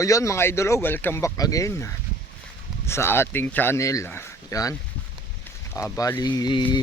So yun mga idol, oh, welcome back again sa ating channel. Yan. Ah, bali,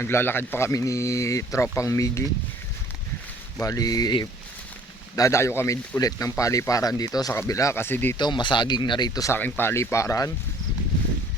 naglalakad pa kami ni Tropang Migi. Bali, dadayo kami ulit ng paliparan dito sa kabila kasi dito masaging na rito sa aking paliparan.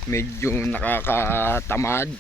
Medyo nakakatamad.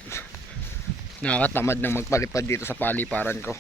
Nakakatamad ng magpalipad dito sa paliparan ko.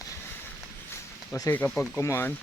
Kasi kapag kumaan,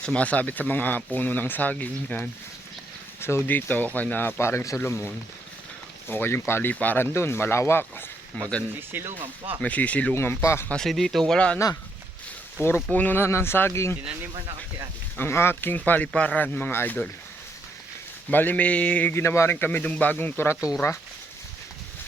sumasabit sa mga puno ng saging yan. So dito kay na parang Solomon. Okay yung paliparan dun malawak. Maganda Sisilungan pa. may sisilungan pa. Kasi dito wala na. Puro puno na ng saging. Tinaniman na kasi ay. ang aking paliparan mga idol. Bali may ginawa rin kami dong bagong tura-tura.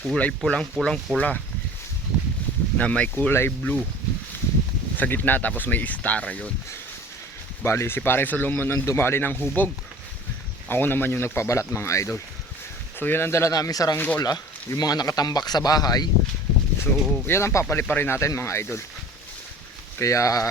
Kulay pulang pulang pula. Na may kulay blue. Sa gitna tapos may star yon bali si paring Solomon ang dumali ng hubog. Ako naman yung nagpabalat mga idol. So yun ang dala namin sa ranggol ah. Yung mga nakatambak sa bahay. So yan ang papaliparin natin mga idol. Kaya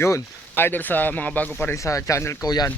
yun. Idol sa mga bago pa rin sa channel ko yan.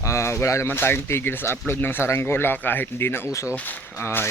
Ah, wala naman tayong tigil sa upload ng saranggola kahit hindi na uso. Ay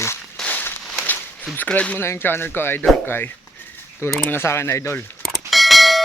subscribe mo na yung channel ko idol kay tulong mo na sa akin idol.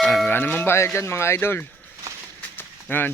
Ah, wala namang bayad dyan mga idol yan.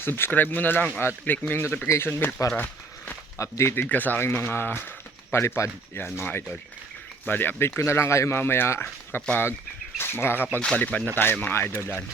Subscribe mo na lang at click mo yung notification bell para updated ka sa aking mga palipad. Yan mga idol. Bali update ko na lang kayo mamaya kapag makakapagpalipad na tayo mga idol. Yan.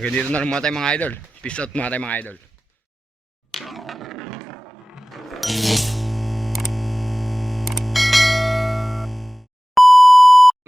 Ganito na lang mga tayo mga idol. Peace out mga tayo mga idol.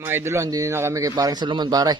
Mga idol, hindi na kami kay parang Solomon pare.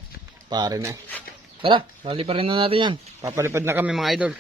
Pare na eh. Tara, bali pa rin na natin yan. Papalipad na kami mga idol.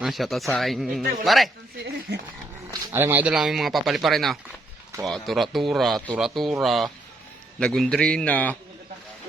Ah, shoutout sa aking pare. Alam mga idol, ang mga papalipa rin ah. Wow, tura-tura, tura-tura, lagundrina,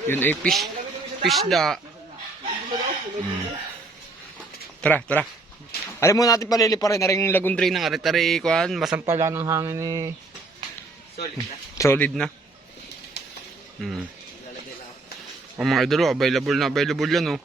yun ay fish, fishda. Hmm. Tara, tara. Alam mo natin palilipa rin na rin yung lagundrina nga. Tari, kuhan, masampala ng hangin eh. Solid na. Solid na. Hmm. Ang mga idol, oh, available na available yan, oh.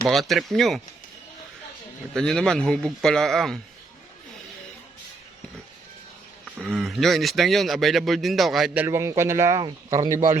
Baka trip nyo. Ito nyo naman, hubog pala ang. Mm, yun, isdang yun, available din daw, kahit dalawang ka na lang. Carnival.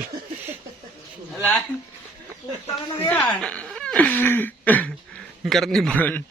Alan! Putang na yan! Carnival.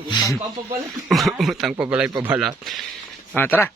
Utang pampabalat. Utang pabalay pabala. Ah, tara.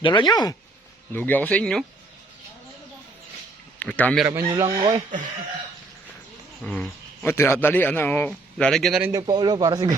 Dala nyo. Lugi ako sa inyo. May cameraman nyo lang ako eh. Hmm. Oh, tinatali, ano, oh. Lalagyan na rin daw pa ulo para siguro.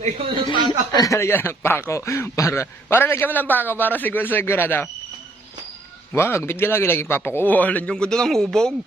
Lagyan mo ng pata. Lalagyan ng pako. Para, para lagyan mo ng pako para siguro sigurado. Wow, gupit ka lagi lagi papa ko. Oh, alam yung gusto ng hubog.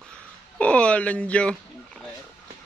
Oh, alam nyo.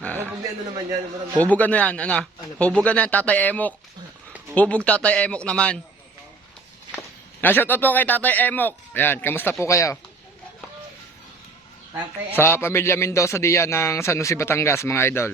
Ah. Pag ano naman yan, Hubog ano yan, ano? Hubog ano yan, Tatay Emok. Hubog Tatay Emok naman. Na-shoutout po kay Tatay Emok. Ayan, kamusta po kayo? Sa pamilya Mendoza diya ng San Jose, Batangas, mga idol.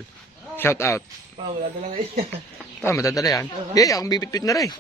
Shout out. Pa, wala na lang yan. Pa, madadala yan. Yeah, akong bibit-bit na rin.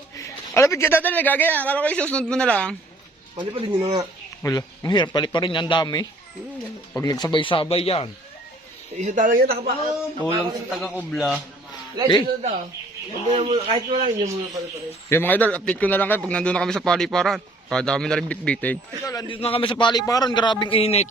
Alapit ka dadala, gagaya. Akala ko isusunod mo na lang. Pali pa din yun na nga. Wala, ang hirap pali pa rin yan, dami. Pag nagsabay-sabay yan. Isa talaga yan, nakapa. Kulang sa taga-kubla. Guys, Eh. Huwag mo kahit wala, yun muna pala pa rin. Yung mga idol, update ko na lang kayo pag nandun na kami sa paliparan. Kadami na rin bitbitin. Idol, andito na kami sa paliparan, grabing init.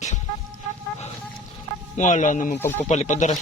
Wala naman pagpapalipad na rin.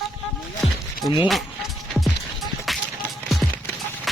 Yung muna.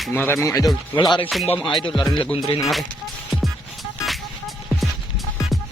Yung mga idol. Wala rin sumba mga idol, wala rin lagundri na nga rin.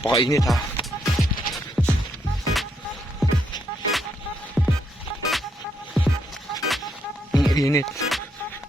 Pakainit ha. Ang init.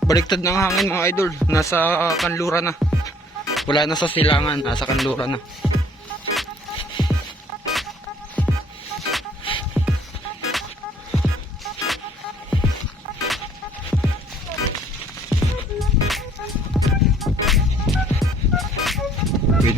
Baliktad ng hangin mga idol. Nasa kanlura na. Wala na sa silangan. Nasa kanlura na.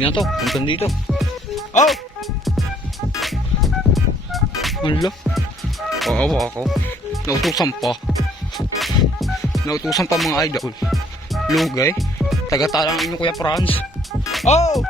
Na to. Hanggang dito. Oh! Hala. Kaawa ako. Nautusan pa. Nautusan pa mga idol. Lugay. Taga-talang inyo Kuya Franz. Oh!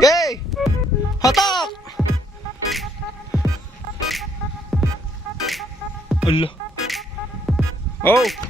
Gay! Hatak! Ala. Oh!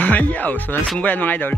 Ayaw, sulan sumba yan mga idol.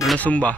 Walang sumba.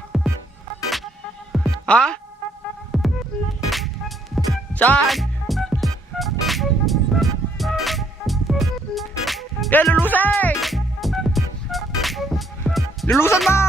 Ha? Saan? Kaya lulusay! Lulusan mo!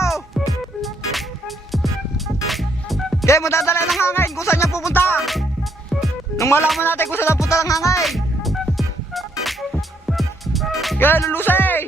Kaya mo dadala ng hangin kung saan niya pupunta! Nang malaman natin kung saan napunta ng hangin! Kaya lulusay!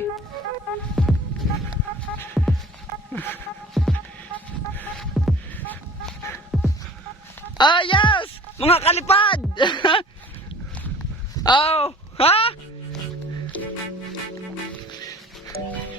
Ah, yes! Mga kalipad! oh, ha?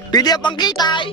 Pwede pang kitay!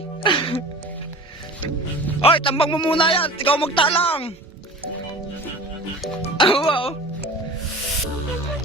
Oy, tambang mo muna yan! Ikaw magtalang!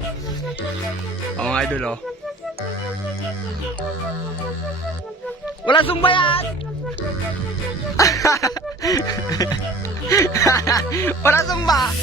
Wow! Oh, mga idol, oh. Wala sumba yan! Wala sumba!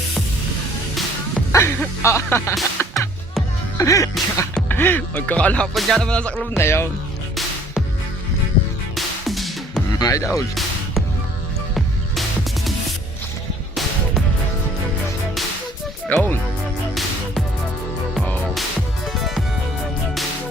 Magkakalapad nga naman sa club na yun. Mga idol.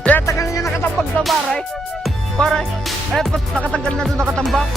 Kaya tagal niya nakatambag na pare. Pare. Eh, ba't nakatanggal na doon nakatambak?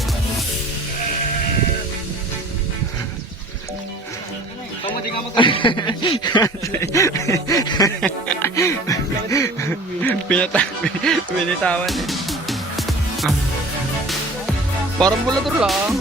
Tama di nga Pinata pinitawan eh. Parang bulator lang.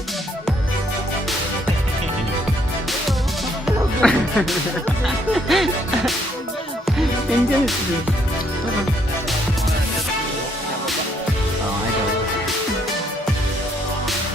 Enjoy it.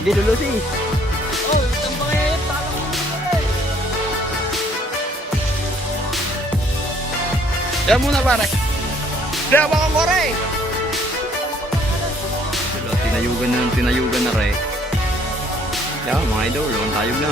Hindi lulusi. Oh, yan. Parang Yan muna pare. Kaya baka kore. Hello, tinayugan na ng tinayugan na re. Yan, mga idol, ang tayog na.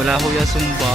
Wala ko yung sumba.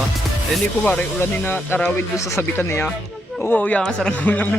Eh, hindi ko pare, ulan ni na tarawid doon sa sabitan niya. Oo, yan, sarang gulang na.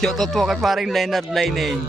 Shoutout po kay paring Leonard Lining.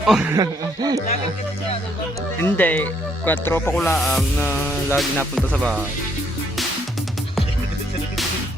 Hindi, kwatro pa ko lang na lagi napunta sa bahay.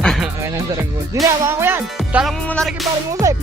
Ay, nang saranggola. Hindi na, baka ko yan. Tarang mo muna rin kay parang Musep.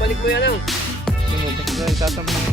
Balik mo yan oh. Tatamang.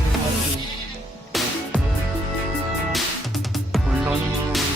Ang laki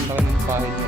ng ang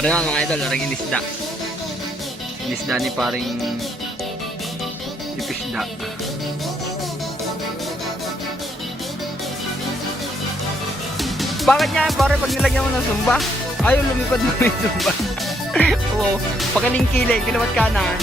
Ano nga mga idol, arang inisda. Inisda ni paring ipisda. Bakit nga pare pag nilagyan mo ng sumba? Ayaw lumipad mo yung sumba. Oo, pakalingkili, kilawat kanan.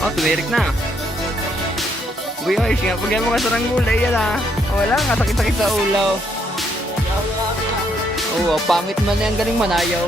Oh, tumirik na. Uy, ayos nga. Pag yan mga sarang gulay, yan ah. Wala nga, sakit-sakit sa ulaw. Oo, oh, pangit man yan, galing manayaw.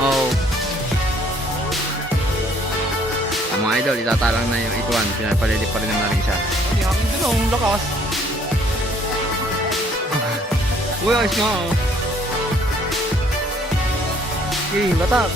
Oo. Oh. Ang mga idol, itatalang na yung ikuan. Pinapalili pa rin ng narisa. Ang hangin din, ang lakas. Uy, ayos nga oh. Okay, batak.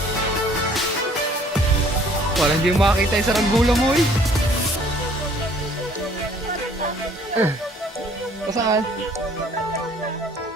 Wala hindi makakita yung saranggola mo eh. Saan?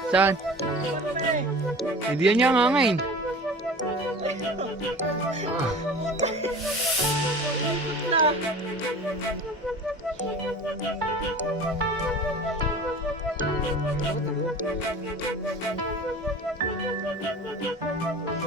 Saan? Hindi yan niya ngayon.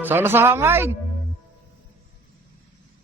Sana sa hangin.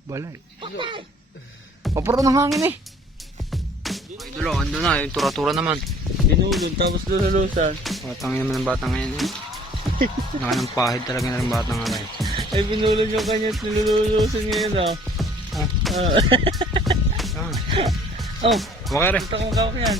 Balay. Paparoon ng hangin eh. Ay, dulo, ando na, yung tura-tura naman. Binulon, tapos lulusan. Batang naman ng batang ngayon eh. Naka ng pahid talaga ng batang ngayon. Ay, binulon yung kanya at nilulusan ngayon ah. Ah. Ah. Ah. oh, Okay rin. ito kong kawak yan.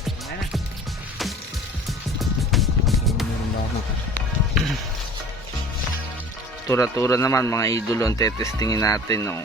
Tura-tura naman mga idolo ang tetestingin natin no.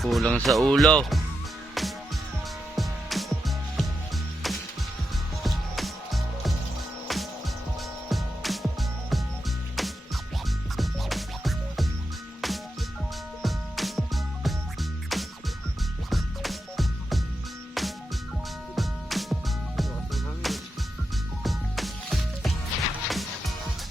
Kulang sa ulo.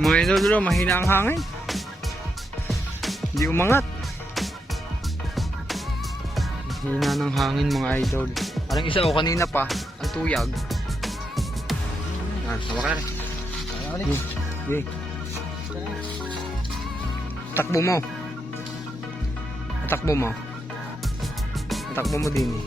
Mga idol, mahina ang hangin. Hindi umangat. Hina ng hangin mga idol. Parang isa o kanina pa, ang tuyag. Yan, sama ka rin. Okay. Takbo mo. Takbo mo. Takbo mo din eh.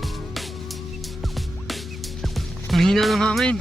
Ang hina ng hangin.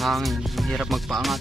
Hangin. Ang hirap magpaangat.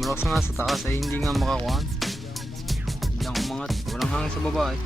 Malakas nga sa taas ay hindi nga makakuhaan. Hindi lang umangat. Walang hangin sa baba eh.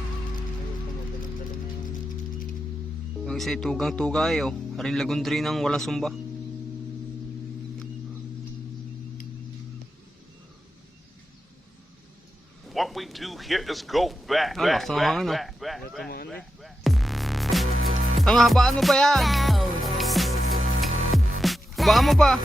Yung isa ay tugang-tuga eh oh. Haring lagundri ng walang sumba. What we do here is go back, Ah, back, nasa back, hangin, back, back, back, back, back. Ang habaan mo pa yan! Habaan mo pa!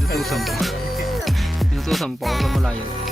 Pinutusan pa. Pinutusan pa ako sa malayo.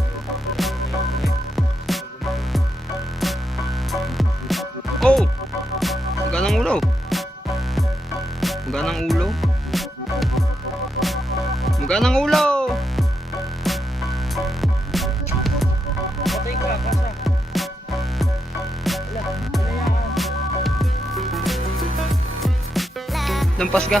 Lampas ka.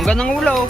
Maganang ulo.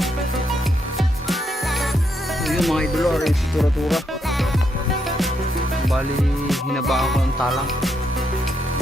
Ayun mga idolo, aray si tura-tura. Bali, hinabaan ko ng talang.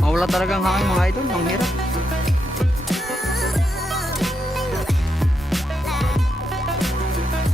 Mawala talagang hangin mga idol, ang hirap.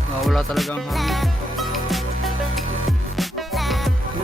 Mawala talagang hangin.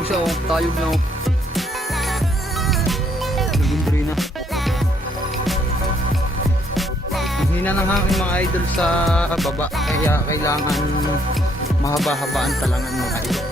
Siya oh, tayog na oh. Ang hina ng hangin mga idol sa baba, kaya kailangan mahaba-habaan talangan mga idol.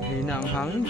Hina ang hangin.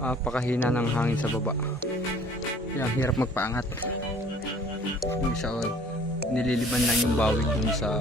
Napakahina ng hangin sa baba. Kaya hirap magpaangat. Yung isa, nililiban lang yung bawig dun sa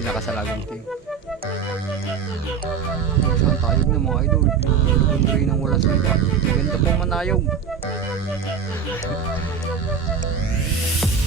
pinakasalagang team. Saan tayog na mga idol? Lugundri ng wala sumpa. Maganda pong manayog.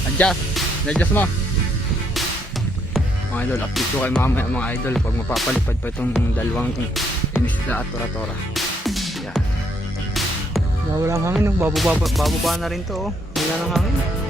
Adjust! Adjust mo! Mga idol, update ko kay mamaya mga idol pag mapapalipad pa itong dalawang inisda at tora-tora. Yan. Yeah. Walang hangin, bababa, bababa na rin to. Oh. Wala ng hangin.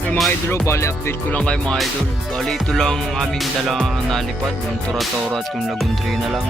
Yung mga idol, oh, bali update ko lang kay mga idol. Bali ito lang ang aming dalang nalipad, yung tora-tora at yung lagundri na lang.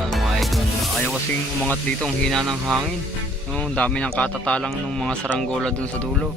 Ah, mga idol, ayaw kasing umangat dito, ang hina ng hangin. No, dami ng katatalang ng mga saranggola dun sa dulo.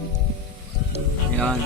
Yan.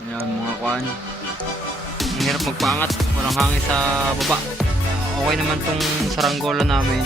Ayan mga kwan. Ang hirap magpaangat. Walang hangin sa baba. Okay naman tong saranggola namin.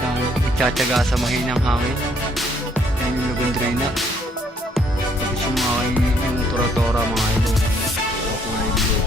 Yung itsyatsaga sa mahinang hangin. Yan yung lagundrina. Tapos yung mga yung tora-tora mga idol. Kulay blue.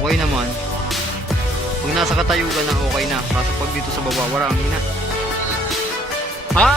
Okay naman. Pag nasa katayugan na okay na. Kaso pag dito sa baba, wala ang hina. Ha?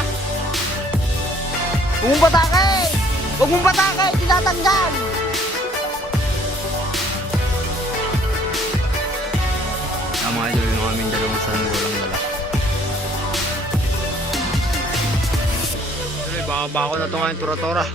Huwag mong batakay! Huwag mong batakay! Tinatanggal! Yung aming dalawang sangulang dala. Tuloy, baka ba ako na ito ngayon tura-tura.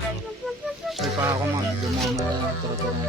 Ay pa ako mag gumawa mo na tura-tura.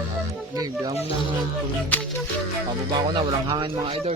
Hindi, bilang mo na tulong. Pababa ko na, walang hangin mga idol.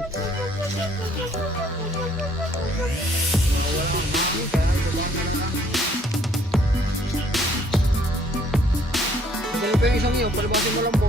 Dali pa yung isang yun, palibasin mo lang po.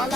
Ang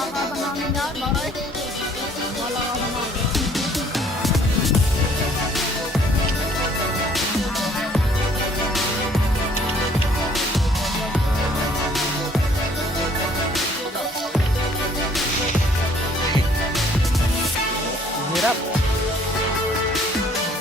Hirap.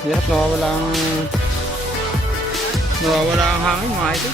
Hirap nawawala ang nawawala ang hangin mga idol.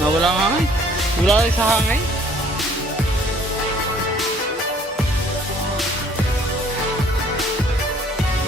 Nawawala ang hangin. Wala rin sa hangin.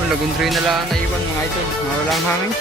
Oh, lagun tray na lang naiwan mga idol. Nawawala ang hangin.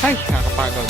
Ay, nakakapagod.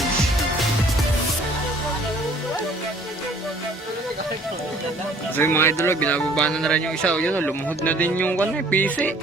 So yung mga idol, binababa na rin yung isa. O yun, lumuhod na din yung ano, eh, PC.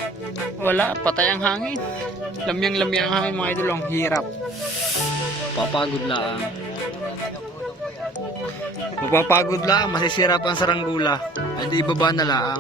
Wala, patay ang hangin. Lamyang-lamyang ang hangin mga idol, ang hirap. Papagod lang. Mapapagod lang, masisira pa ang saranggula. Ay di ibaba na lang.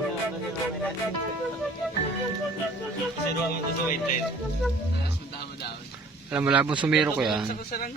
Alam mo, labong sumiro ko yan.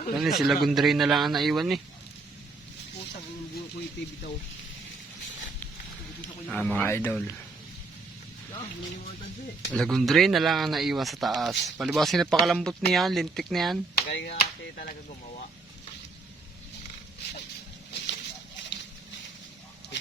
Ano, sila gundre na lang ang naiwan eh. Ah, mga idol. Lagundre na lang ang naiwan sa taas. Palibasin na pakalambot niyan, lintik na yan. Kaya talaga gumawa.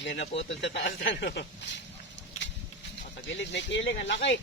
Bigla na putol sa taas ano. Ah, sa gilid, may kiling, ang laki.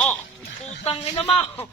Oh, putang ina mo.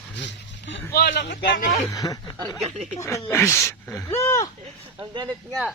Wala ka tanga. Ang ganit. Wala. Ang ganit nga.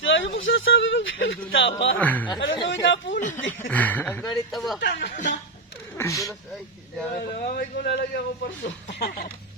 Diyo, ano magsasabi mong pinagtawa? Ano naman napulot eh? Ang ganit na ba? Dulas, ay, namamay ko lalagyan ko parso.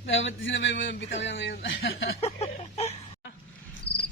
Dapat sinabay mo yung bitaw niya ngayon.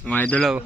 Mga idol, oh.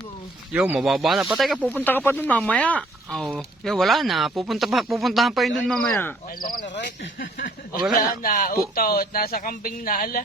Yo, mababa na. Patay ka, pupunta ka pa dun mamaya. Oh, yo, wala na. Pupunta pa, pupuntahan pa yun dun mamaya. Wala na. na, utot. Nasa kambing na, ala.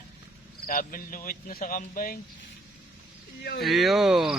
Sabi luwit na sa kambing. Iyo.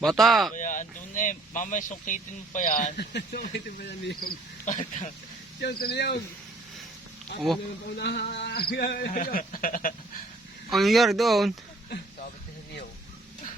Bata. Bayaan doon eh. Mamay, sukitin mo pa yan. Sumitin pa yan niyog. Yung sa niyog. Oh, Ano ang nangyari doon?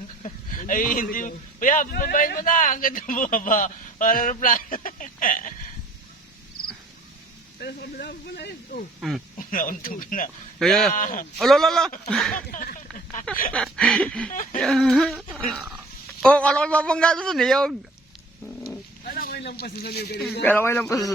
Ay, hindi mo. Kuya, bababayin mo na. Ang ganda mo ba? Para na. Pero sa kabila ko pala eh. Oh. Mm. Nauntog na. Yo, yo, yo. Alo, alo, alo. oh, kala ko babangga doon sa niyog. Kala ko ilang pa sa niyog kanina. Kala ko lang pa sa...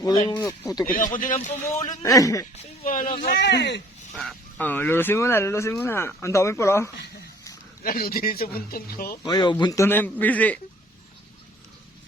Wala yung puto ko. Kaya ako din ang pumulon na. Ay, wala ka. Oh, lulusin mo na, lulusin mo na. Ang dami pala. Lalo din sa buntun ko. Oy, oh, bunto na yung PC.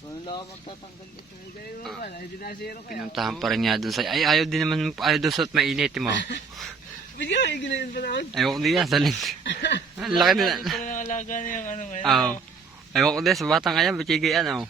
Wala ka magtatanggal dito. Ganyan mo pala. Hindi na zero kaya. Pinuntahan pa rin niya doon sa... Ay, ayaw din naman, ayaw doon sa mainit mo. Ba't ka may ginayon ka naman? Ayaw ko din yan, salin. Laki din. Ito na alaga niya yung ano ngayon. Oo. Ayaw ko din, sa batang ayan, bachigay ano.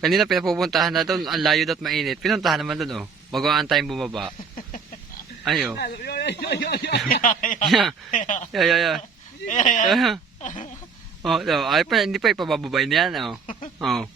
Kanina pinapupuntahan na doon, ang layo at mainit. Pinuntahan naman doon, oh. Bago ang time bumaba. Ayo. Yo, yo, yo, yo, yo. Yeah. Yeah, yeah, yeah. Yeah. Oh, no, ay pa hindi pa ipabababay niyan, oh. Oh.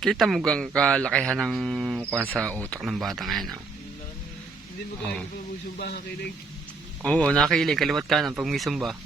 Kita mo gang kalakihan ng kuan sa utak ng batang ayan, oh. Hindi mo kaya pa magsumba ka kilig. Oo, nakikilig kaliwat kanan pag may sumba.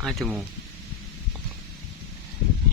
Ate mo.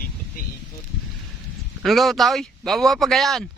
Ikot eh, ikot. Ano ka, taoy? Bababa pa gayan.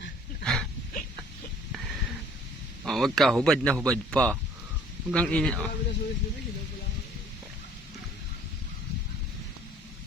oh, wag ka, hubad na hubad pa. Huwag kang ini. Oh. Kami na sulis na rin.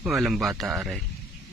Walang bata, aray.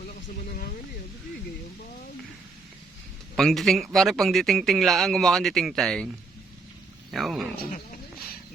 Malakas naman ang hangin eh. Ba't yung gayon pa? Pang diting, pare pang diting-ting laang gumawa diting ting. Yo.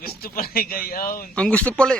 Gusto pa na gayaw. Ang gusto pala,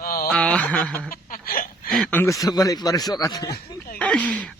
Oo. ah, ang gusto pala pare sukat.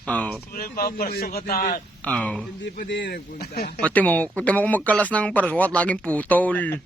Oh. Gusto mo na paparsukatan. Oh. Hindi pa din nagpunta. Pati mo, pati mo kung magkalas ng parasukat, laging putol.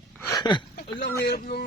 Ang hirap nung...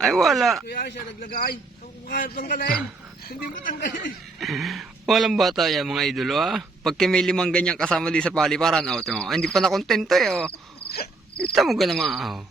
Ay, wala. Kaya siya naglagay. Kung kaya tanggalin. Hindi mo tanggalin. Walang bata yan, mga idolo, ah. Pag may limang ganyan kasama di sa paliparan, oh, timo, ah, hindi pa nakontento, eh, oh. Ito mo ka naman, oh.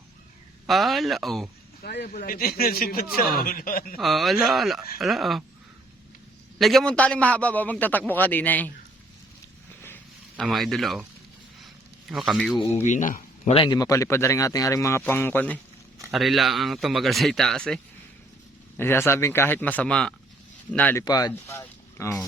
Ala, oh. Kaya pala. Ito yung nasipot sa ulo. Oh, ala, ala, ala, oh. Lagyan mo ng taling mahaba ba, magtatakbo ka din, eh. Ah, mga idolo, oh. Oh, kami uuwi na. Wala, hindi mapalipad na rin ating aring mga pangkon, eh. Ari lang ang tumagal sa itaas, eh. Nasasabing kahit masama, nalipad. Oo. Oh.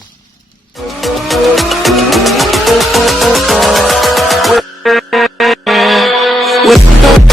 With